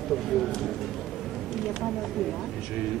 Il n'y a pas non plus, hein. J'ai